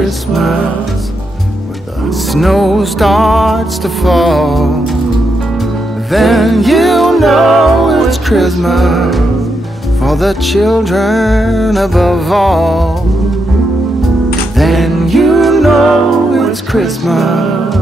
Christmas when the snow starts to fall. Then you know it's Christmas for the children above all. Then you know it's Christmas,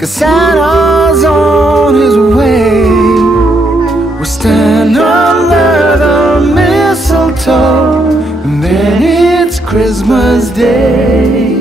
cause Santa's on his way. We stand under the mistletoe, and then Christmas Day.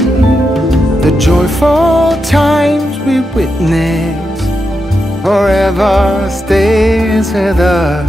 The joyful times we witness forever stays with us.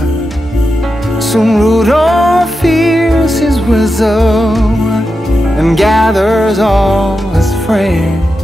Soon Rudolph hears his whistle and gathers all his friends.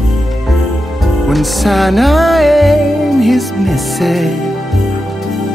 When Santa and his missus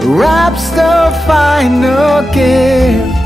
wraps the final gift,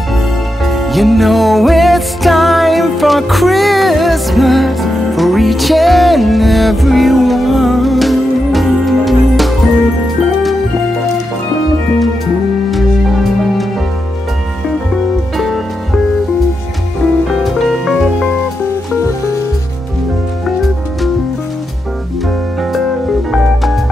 you know it's time for Christmas for each and every one.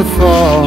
To fall.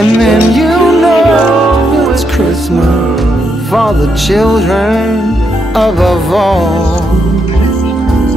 And then you know it's Christmas for the children above all.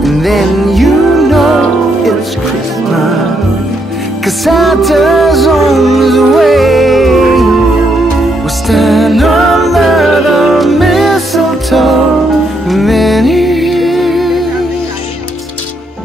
And then you know it's Christmas. Cause Santa's on his way. We stand under the mistletoe. Then it's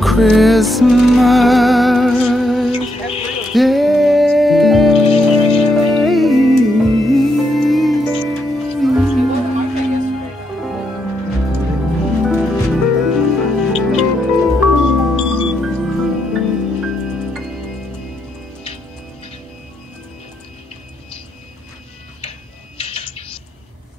Christmas. I'm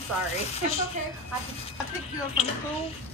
sorry. It's okay. I, I picked you up from school.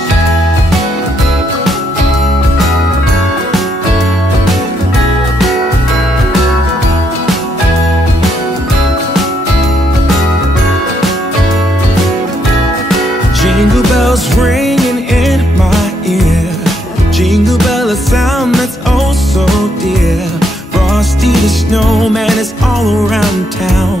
Bells ringing in my ear. Jingle bell, a sound that's oh so dear. Frosty the snowman is all around town.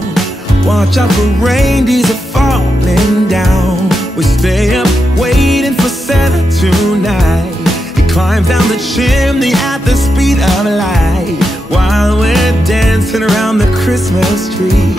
Watch out for reindeers are falling down. We stay up waiting for Santa tonight. He climbs down the chimney at the speed of light while we're dancing around the Christmas tree.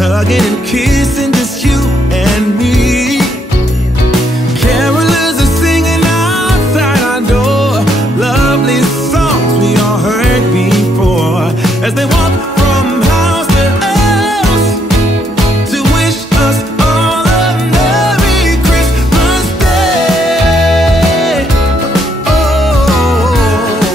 Hugging and kissing just you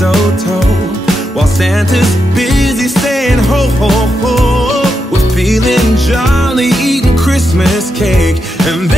mistletoe. While Santa's busy saying ho ho ho We're feeling jolly eating Christmas cake. And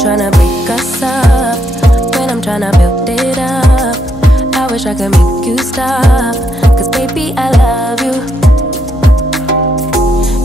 tryna break us up? When I'm tryna build it up. I wish I could make you stop. Cause baby, I love you.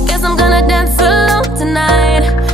Guess I'm gonna dance alone tonight.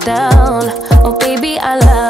Down. Oh baby, I love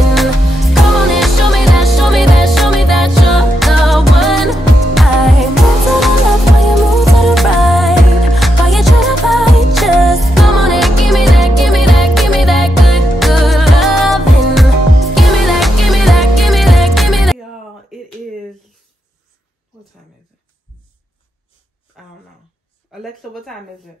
Alexa, what time is it?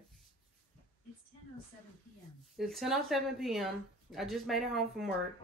It's 10.07 p.m. It's 10.07 p.m. I just made it home from work.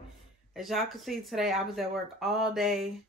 As y'all can see today, I was at work all day.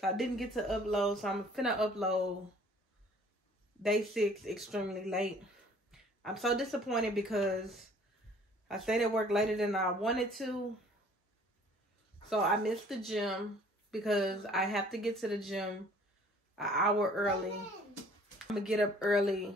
So I didn't get to upload. So I'm finna upload day six extremely late. I'm so disappointed because I stayed at work later than I wanted to. So I missed the gym because I have to get to the gym an hour early. I'm gonna get up early.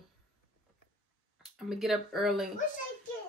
I'm gonna get up early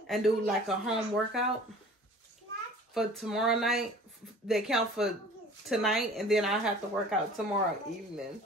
and do like a home workout for tomorrow night. They count for tonight, and then I have to work out tomorrow evening.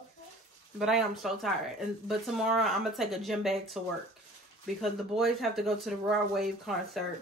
But I am so tired. And but tomorrow I'm gonna take a gym bag to work because the boys have to go to the Rod Wave concert.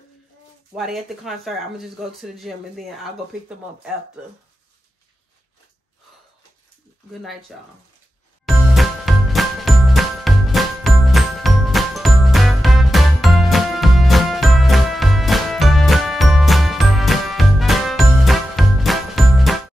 While they at the concert, I'm gonna just go to the gym and then I'll go pick them up after. Good night, y'all.